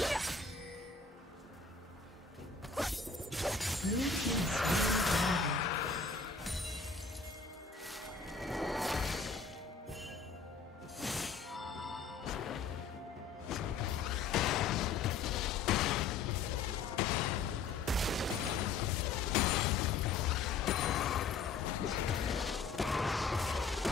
Yeah.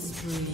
Spree.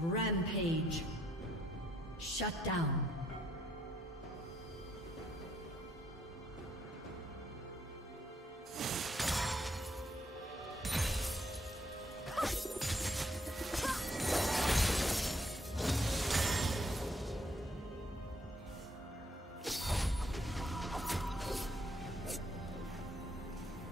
Rampage. Shut down.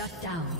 Shut down.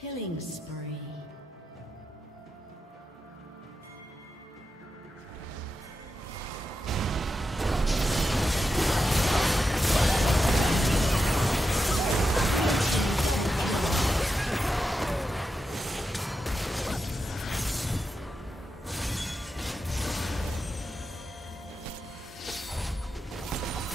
Killing spree.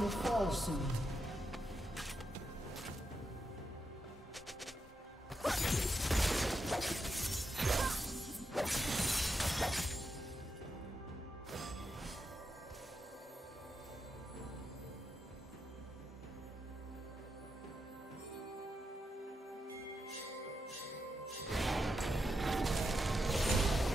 Will fall soon.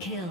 Kill.